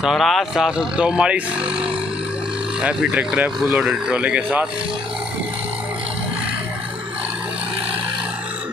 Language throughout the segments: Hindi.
स्वराज सात सौ चौवालीस हैप्पी ट्रैक्टर है फुल लोडेड ट्रॉले के साथ।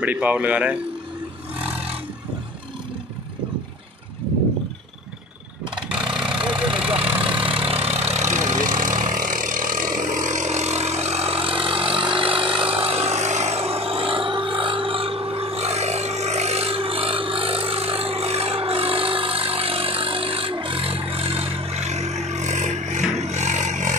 बड़ी पाव लगा रहे है।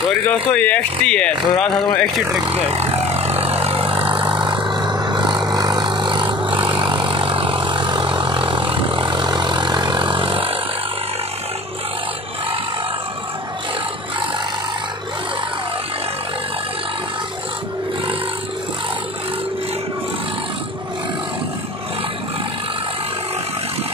सॉरी दोस्तों ये एक्स है। तो रात एक्स टी ट्रैक्टर है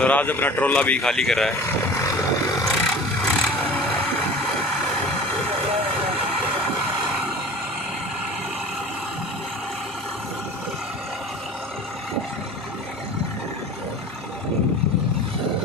तो राज अपना ट्रोला भी खाली कर रहा है।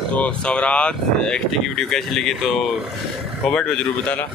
तो सवराज एक्सटी की वीडियो कैसी लगी तो कमेंट में ज़रूर बताना।